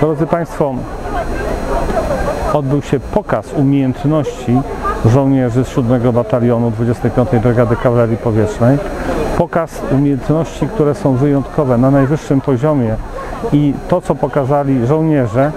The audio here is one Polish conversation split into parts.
Drodzy Państwo, odbył się pokaz umiejętności żołnierzy z 7 Batalionu 25 Brygady Kawalerii Powietrznej. Pokaz umiejętności, które są wyjątkowe na najwyższym poziomie i to, co pokazali żołnierze,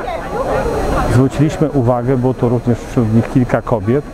zwróciliśmy uwagę, było to również wśród nich kilka kobiet,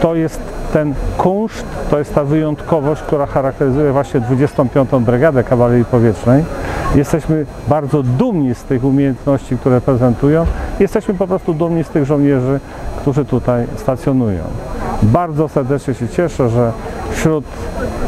to jest ten kunszt, to jest ta wyjątkowość, która charakteryzuje właśnie 25. Brygadę Kawalerii Powietrznej. Jesteśmy bardzo dumni z tych umiejętności, które prezentują. Jesteśmy po prostu dumni z tych żołnierzy, którzy tutaj stacjonują. Bardzo serdecznie się cieszę, że wśród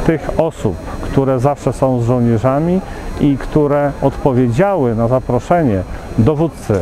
tych osób, które zawsze są z żołnierzami i które odpowiedziały na zaproszenie dowódcy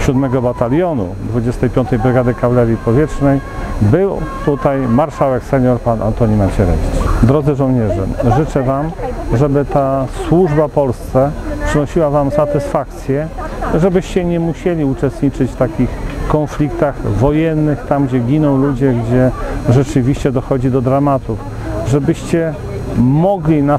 7 Batalionu 25 Brygady Kawalerii Powietrznej był tutaj marszałek senior pan Antoni Macierewicz. Drodzy żołnierze, życzę Wam, żeby ta służba Polsce przynosiła Wam satysfakcję, żebyście nie musieli uczestniczyć w takich konfliktach wojennych, tam gdzie giną ludzie, gdzie rzeczywiście dochodzi do dramatów, żebyście mogli na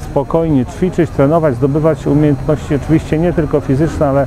spokojnie ćwiczyć, trenować, zdobywać umiejętności oczywiście nie tylko fizyczne, ale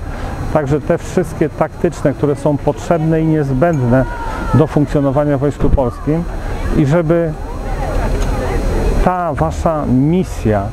także te wszystkie taktyczne, które są potrzebne i niezbędne do funkcjonowania w Wojsku Polskim. I żeby ta Wasza misja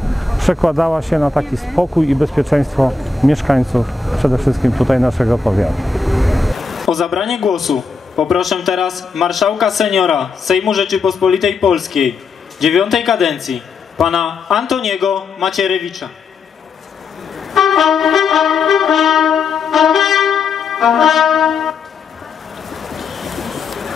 przekładała się na taki spokój i bezpieczeństwo mieszkańców, przede wszystkim tutaj naszego powiatu. O zabranie głosu poproszę teraz marszałka seniora Sejmu Rzeczypospolitej Polskiej dziewiątej kadencji, pana Antoniego Macierewicza.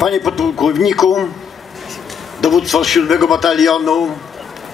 Panie podpułkowniku, dowództwo 7 Batalionu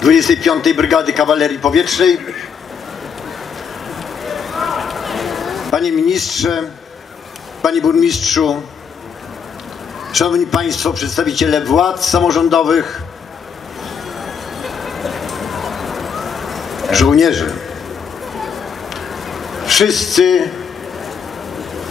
25 Brygady Kawalerii Powietrznej, Panie Ministrze, Panie Burmistrzu, Szanowni Państwo, przedstawiciele władz samorządowych, żołnierze, wszyscy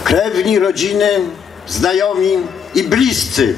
krewni, rodziny, znajomi i bliscy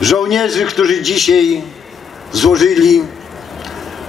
żołnierzy, którzy dzisiaj złożyli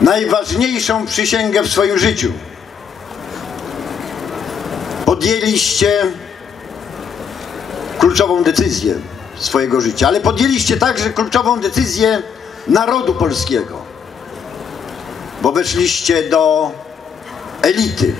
najważniejszą przysięgę w swoim życiu. Podjęliście kluczową decyzję swojego życia, ale podjęliście także kluczową decyzję narodu polskiego, bo weszliście do elity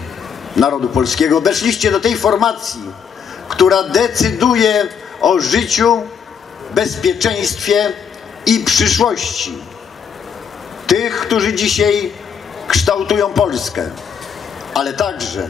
narodu polskiego, weszliście do tej formacji, która decyduje o życiu, bezpieczeństwie i przyszłości tych, którzy dzisiaj kształtują Polskę, ale także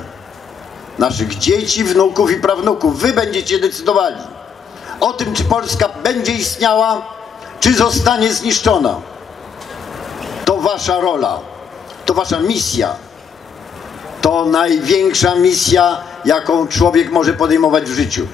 naszych dzieci, wnuków i prawnuków. Wy będziecie decydowali o tym, czy Polska będzie istniała, czy zostanie zniszczona. To wasza rola, to wasza misja. To największa misja, jaką człowiek może podejmować w życiu.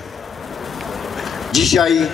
Dzisiaj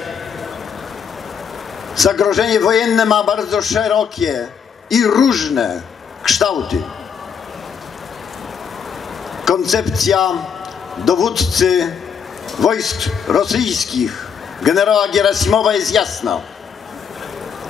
zagrożenie wojenne ma bardzo szerokie i różne kształty. Koncepcja dowódcy wojsk rosyjskich, generała Gerasimowa jest jasna.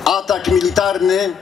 Atak militarny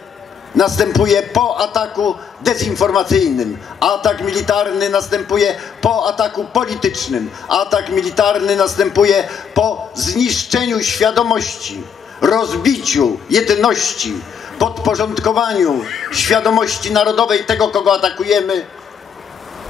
następuje po ataku dezinformacyjnym. Atak militarny następuje po ataku politycznym. Atak militarny następuje po zniszczeniu świadomości, rozbiciu jedności, podporządkowaniu świadomości narodowej tego, kogo atakujemy,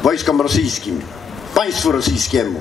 wojskom rosyjskim, państwu rosyjskiemu.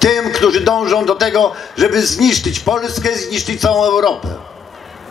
Tym, którzy dążą do tego, żeby zniszczyć Polskę, zniszczyć całą Europę.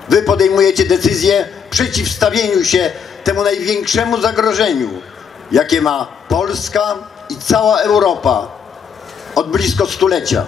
Wy podejmujecie decyzję przeciwstawieniu się temu największemu zagrożeniu, jakie ma Polska i cała Europa od blisko stulecia.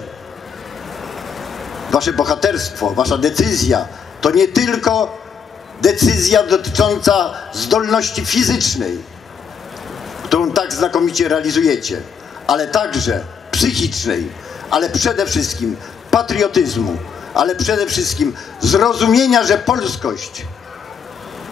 Wasze bohaterstwo, wasza decyzja to nie tylko decyzja dotycząca zdolności fizycznej, którą tak znakomicie realizujecie, ale także psychicznej, ale przede wszystkim patriotyzmu, ale przede wszystkim zrozumienia, że polskość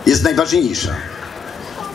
jest najważniejsza,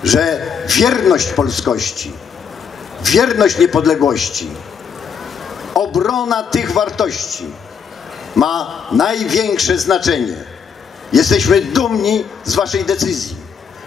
że wierność polskości, wierność niepodległości, obrona tych wartości ma największe znaczenie. Jesteśmy dumni z Waszej decyzji.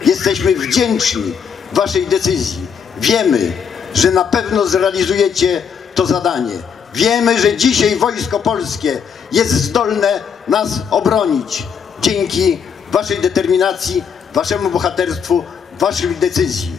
Jesteśmy wdzięczni Waszej decyzji. Wiemy, że na pewno zrealizujecie to zadanie. Wiemy, że dzisiaj Wojsko Polskie jest zdolne nas obronić dzięki waszej determinacji, waszemu bohaterstwu, waszej decyzji.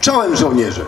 Czołem żołnierze!